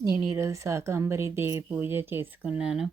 నేను ఈరోజు శాకాంబరి దేవి పూజ చేసుకున్నాను.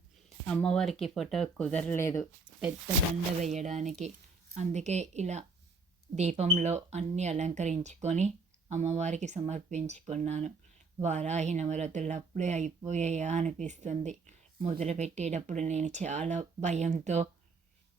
అమ్మవారికి ఫోటో కుదరలేదు. పెద్ద దండ వేయడానికి. అందుకే ఇలా దీపంలో అన్నీ అలంకరించుకొని అమ్మవారికి సమర్పించుకున్నాను. వారాహి నవరాత్రులు అప్పుడే అయిపోయాయా అనిపిస్తుంది. మొదలుపెట్టేటప్పుడు నేను చాలా భయంతో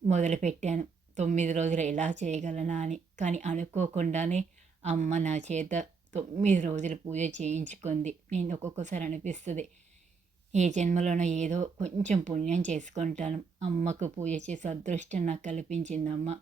మొదలుపెట్టాను. తొమ్మిది రోజులు ఎలా చేయగలనా అని. కానీ అనుకోకుండానే అమ్మ నా చేత తొమ్మిది రోజులు పూజ చేయించుకుంది. నేను ఒక్కొక్కసారి అనిపిస్తుంది. ఏ జన్మలోనో ఏదో కొంచెం పుణ్యం చేసుకుంటాను. అమ్మకు పూజ చేసే అదృష్టం నాకు కల్పించింది అమ్మ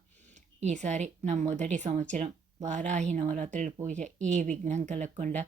ఈసారి నా మొదటి సంవత్సరం. వారాహి నవరాత్రుల పూజ ఏ విఘ్నం కలగకుండా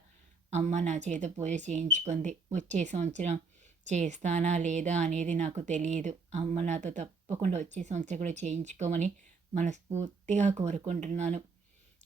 అమ్మ నా చేత పూజ చేయించుకుంది. వచ్చే సంవత్సరం చేస్తానా లేదా అనేది నాకు తెలియదు. అమ్మ నాతో తప్పకుండా వచ్చే సంవత్సరం కూడా చేయించుకోమని మనస్ఫూర్తిగా కోరుకుంటున్నాను.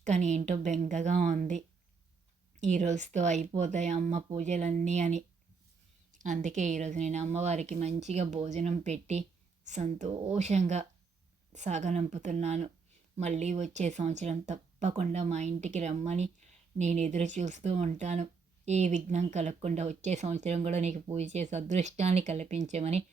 కానీ ఏంటో బెంగగా ఉంది. ఈ రోజుతో అయిపోతాయి అమ్మ పూజలన్నీ అని. అందుకే ఈరోజు నేను అమ్మవారికి మంచిగా భోజనం పెట్టి సంతోషంగా సాగనంపుతున్నాను. మళ్ళీ వచ్చే సంవత్సరం తప్పకుండా మా ఇంటికి రమ్మని నేను ఎదురు చూస్తూ ఉంటాను. ఏ విఘ్నం కలగకుండా వచ్చే సంవత్సరం కూడా నీకు పూజ చేసే అదృష్టాన్ని కల్పించమని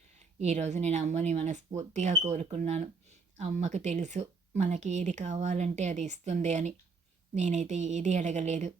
ఈరోజు నేను అమ్మని మనస్ఫూర్తిగా కోరుకున్నాను. అమ్మకు తెలుసు మనకి ఏది కావాలంటే అది ఇస్తుంది అని. నేనైతే ఏది అడగలేదు.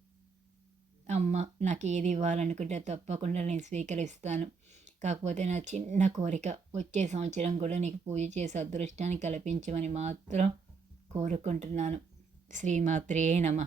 అమ్మ నాకు ఏది ఇవ్వాలనుకుంటే తప్పకుండా నేను స్వీకరిస్తాను. కాకపోతే నా చిన్న కోరిక వచ్చే సంవత్సరం కూడా నీకు పూజ చేసే అదృష్టాన్ని కల్పించమని మాత్రం కోరుకుంటున్నాను. శ్రీమాత్రే నమ.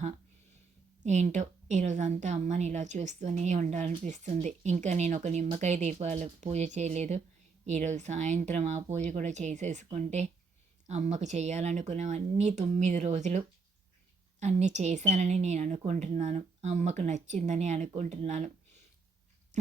ఏంటో ఈరోజు అంతా అమ్మని ఇలా చూస్తూనే ఉండాలనిపిస్తుంది. ఇంకా నేను ఒక నిమ్మకాయ దీపాలు పూజ చేయలేదు. ఈరోజు సాయంత్రం ఆ పూజ కూడా చేసేసుకుంటే అమ్మకు చేయాలనుకున్నవన్నీ తొమ్మిది రోజులు అన్నీ చేశానని నేను అనుకుంటున్నాను. అమ్మకు నచ్చిందని అనుకుంటున్నాను.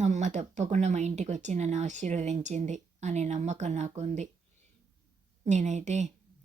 అమ్మ తప్పకుండా మా ఇంటికి వచ్చి నన్ను ఆశీర్వదించింది అనే నమ్మకం నాకుంది. నేనైతే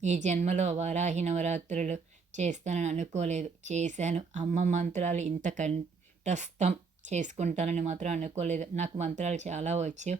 ఈ జన్మలో వారాహి నవరాత్రులు చేస్తానని అనుకోలేదు. చేశాను. అమ్మ మంత్రాలు ఇంత కంఠస్థం చేసుకుంటానని మాత్రం అనుకోలేదు. నాకు మంత్రాలు చాలా వచ్చు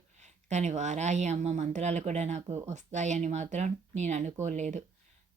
కానీ వారాహి అమ్మ మంత్రాలు కూడా నాకు వస్తాయని మాత్రం నేను అనుకోలేదు.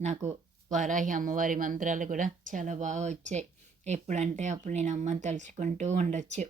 నాకు వారాహి అమ్మవారి మంత్రాలు కూడా చాలా బాగా వచ్చాయి. ఎప్పుడంటే అప్పుడు నేను అమ్మని తలుచుకుంటూ ఉండొచ్చు.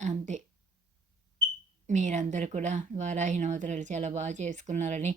అంతే. మీరందరూ కూడా వారాహి నవతరాలు చాలా బాగా చేసుకున్నారని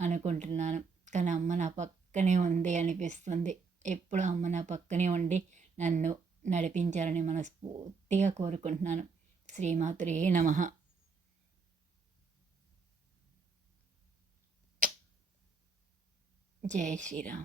అనుకుంటున్నాను. కానీ అమ్మ నా పక్కనే ఉంది అనిపిస్తుంది. ఎప్పుడు అమ్మ నా పక్కనే ఉండి నన్ను నడిపించాలని మనస్ఫూర్తిగా కోరుకుంటున్నాను. శ్రీమాత్రే నమ. జై శ్రీరామ్.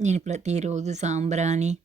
నేను ప్రతిరోజు సాంబ్రాణి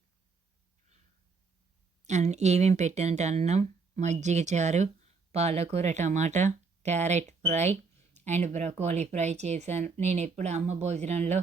అండ్ ఏమేమి పెట్టానంటే అన్నం మజ్జిగ చారు పాలకూర tomato carrot fry and broccoli fry చేశాను. నేను ఎప్పుడు అమ్మ భోజనంలో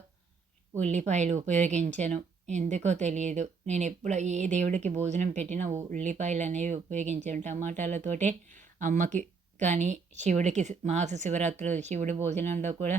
ఉల్లిపాయలు ఉపయోగించాను. ఎందుకో తెలియదు. నేను ఎప్పుడు ఏ దేవుడికి భోజనం పెట్టినా ఉల్లిపాయలు అనేవి ఉపయోగించాను. టమాటాలతోటే అమ్మకి కానీ శివుడికి మాస శివరాత్రి శివుడి భోజనంలో కూడా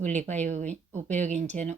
ఉల్లిపాయ ఉపయోగించాను.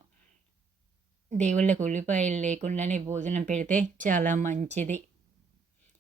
దేవుళ్ళకి ఉల్లిపాయలు లేకుండానే భోజనం పెడితే చాలా మంచిది.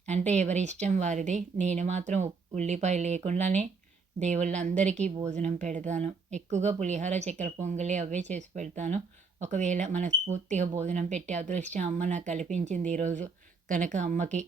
అంటే ఎవరి ఇష్టం వారిది. నేను మాత్రం ఉల్లిపాయ లేకుండానే దేవుళ్ళందరికీ భోజనం పెడతాను. ఎక్కువగా పులిహార చక్కెర పొంగలి అవే చేసి పెడతాను. ఒకవేళ మనస్ఫూర్తిగా భోజనం పెట్టే అదృష్టం అమ్మ నాకు కల్పించింది ఈరోజు కనుక అమ్మకి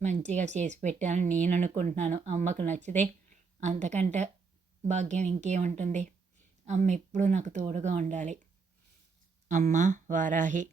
మంచిగా చేసి పెట్టాను నేను అనుకుంటున్నాను. అమ్మకు నచ్చితే అంతకంటే భాగ్యం ఇంకేముంటుంది? అమ్మ ఎప్పుడూ నాకు తోడుగా ఉండాలి. అమ్మ వారాహి.